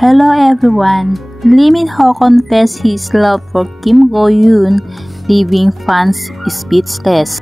Hello everyone! Lee Ho confessed his love for Kim Go Eun, leaving fans speechless.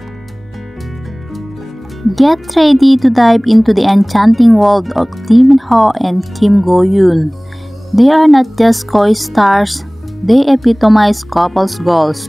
Get ready to dive into the enchanting world of Lee Ho and Kim Go Eun. They are not just co-stars, they epitomize couples goals.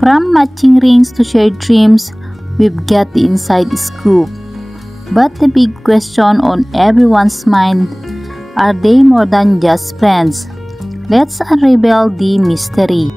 From matching rings to shared dreams, we've got the inside scoop. But the big question on everyone's mind are they more than just friends? Let's unravel the mystery.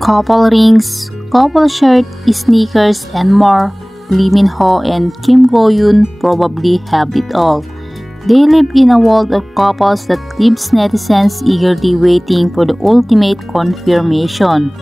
Couple rings, couple shirt, sneakers, and more. Lee Min Ho and Kim Go Eun probably have it all. They live in a world of couples that leaves netizens eagerly waiting for the ultimate confirmation.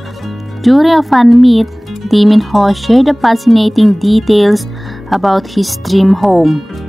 During a fan meet, Lee Min Ho shared the fascinating details about his dream home.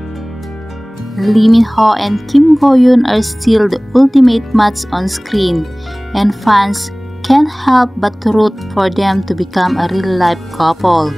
Lee Min Ho and Kim Go Eun are still the ultimate match on screen, and fans can't help but root for them to become a real-life couple.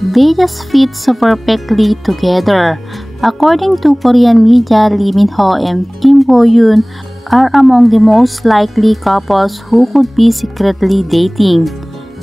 They just fit so perfectly together. According to Korean media, Lee Min Ho and Kim Go Eun are among the most likely couples who could be secretly dating.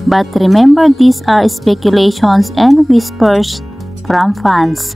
But remember these are speculations and whispers from fans.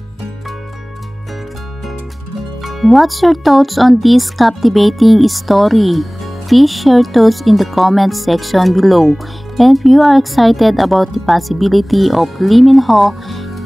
What's your thoughts on this captivating story? Please share thoughts in the comment section below. And if you are excited about the possibility of Lee Min Ho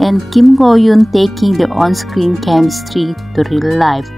and Kim Go Eun taking their on-screen chemistry to real life.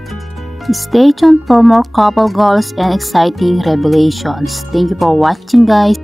Stay tuned for more couple goals and exciting revelations. Thank you for watching guys.